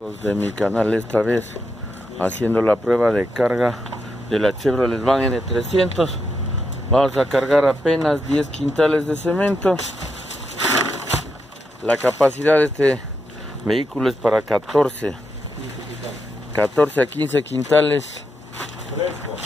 de mi canal esta vez haciendo la prueba de carga de la Chevrolet Van N300 vamos a cargar apenas 10 quintales de cemento. La capacidad de este vehículo es para 14 14 a 15 quintales. Fresco.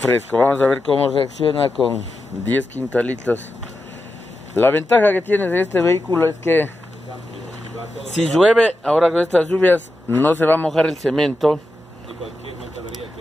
fresco vamos a ver cómo reacciona con 10 quintalitos la ventaja que tiene de este vehículo es que si llueve, ahora con estas lluvias no se va a mojar el cemento.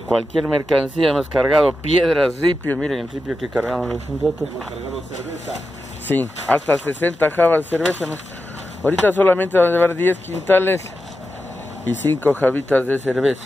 Cualquier mercancía hemos cargado, piedras, ripio, miren el ripio que cargamos hemos cargado cerveza. Sí, hasta 60 jabas de cerveza. Ahorita solamente vamos a llevar 10 quintales y 5 jabitas de cerveza.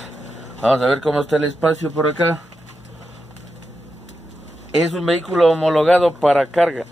Vamos a ver cómo está el espacio por acá. Es un vehículo homologado para carga.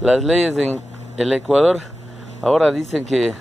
Las leyes en el Ecuador ahora dicen que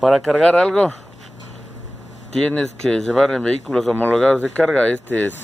para cargar algo tienes que llevar en vehículos homologados de carga. Este es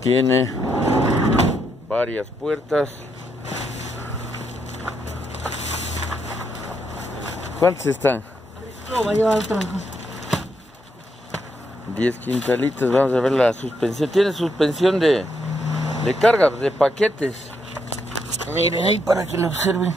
tiene varias puertas. ¿Cuántos están? No, va a llevar otro. 10 quintalitos, vamos a ver la suspensión. Tiene suspensión de, de carga, de paquetes. Miren ahí para que lo observen.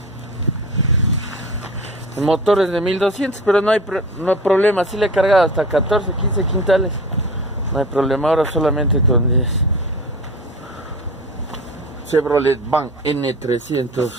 El motor es de 1200, pero no hay, no hay problema. Sí le he cargado hasta 14, 15 quintales. No hay problema, ahora solamente con 10. Chevrolet Van N300.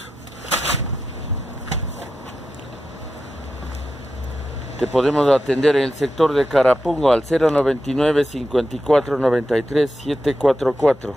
Te podemos atender en el sector de Carapungo al 099 54 93 744.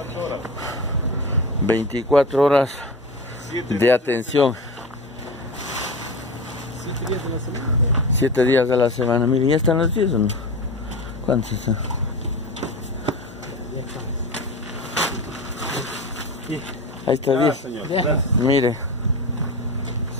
24 horas. 24 horas 7 de atención, 7 días de la semana. 7 días a la semana. Miren, ¿ya están los 10 o no? ¿Cuántos están? Ahí está 10. Ah, señor. Gracias. Mire,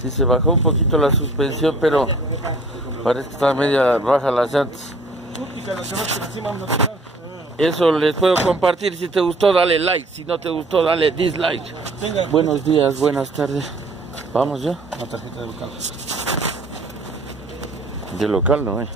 sí se bajó un poquito la suspensión, pero parece que está media baja las llantas. Eso les puedo compartir. Si te gustó, dale like. Si no te gustó, dale dislike. Tenga Buenos días, buenas tardes. Vamos ya. una tarjeta de local. De local no hay.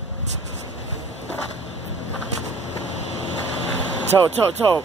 Chao, chao, chao.